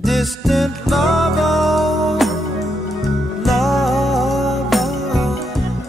Distant lover, lover,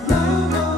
lover.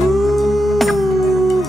Ooh,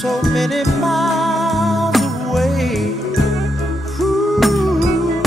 so many miles away. Ooh,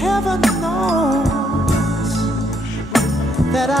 heaven knows that I.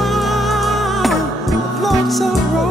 so wrong.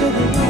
so